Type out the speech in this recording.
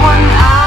one eye.